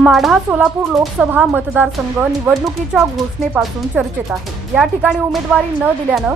माढा सोलापूर लोकसभा मतदारसंघ निवडणुकीच्या घोषणेपासून चर्चेत आहे. या ठिकाणी उमेदवारी न दिल्यानं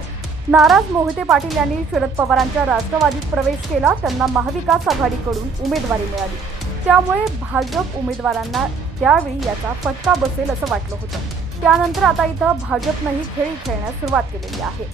नाराज मोहिते पाटील यांनी शरद पवारांच्या राष्ट्रवादीत प्रवेश केला. त्यांना महाविकास आघाडीकडून उमेदवारी मिळाली. त्यामुळे भाजप उमेदवारांना त्यावेळी याचा फटका बसेल असं वाटलं होतं. त्यानंतर आता इथं भाजपनंही खेळी खेळण्यास सुरुवात केलेली आहे.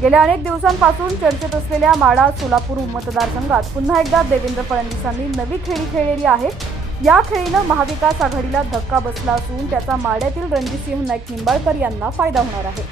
गेल्या अनेक दिवसांपासून चर्चेत असलेल्या माडा सोलापूर मतदारसंघात पुन्हा एकदा देवेंद्र फडणवीसांनी नवी खेळी खेळलेली आहे. या खेळीनं महाविकास आघाडीला धक्का बसला असून त्याचा माड्यातील रणजितसिंह नाईक निंबाळकर यांना फायदा होणार आहे.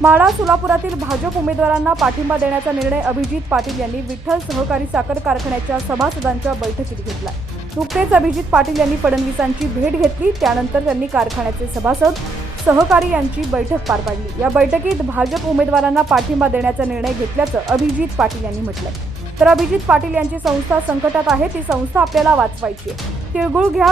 माळा सोलापुरातील भाजप उमेदवारांना पाठिंबा देण्याचा निर्णय अभिजित पाटील यांनी विठ्ठल सहकारी साखर कारखान्याच्या सभासदांच्या बैठकीत घेतला. नुकतेच अभिजित पाटील यांनी फडणवीसांची भेट घेतली त्यानंतर त्यांनी कारखान्याचे सभासद सहकारी यांची बैठक पार पाडली. या बैठकीत भाजप उमेदवारांना पाठिंबा देण्याचा निर्णय घेतल्याचं अभिजित पाटील यांनी म्हटलंय. तर अभिजित पाटील यांची संस्था संकटात आहे. ती संस्था आपल्याला वाचवायची आहे. तिळगुळ घ्या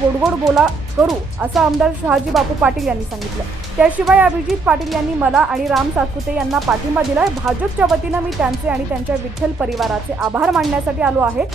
गोडगोड बोला करू असं आमदार शहाजी बापू पाटील यांनी सांगितलं. त्याशिवाय अभिजित पाटील यांनी मला आणि राम सातपुते यांना पाठिंबा दिला भाजपच्या वतीनं मी त्यांचे आणि त्यांच्या विठ्ठल परिवाराचे आभार मानण्यासाठी आलो आहे.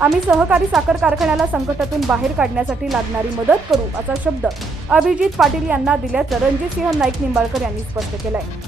आम्ही सहकारी साखर कारखान्याला संकटातून बाहेर काढण्यासाठी लागणारी मदत करू असा शब्द अभिजित पाटील यांना दिल्याचं रणजितसिंह नाईक निंबाळकर यांनी स्पष्ट केलंय.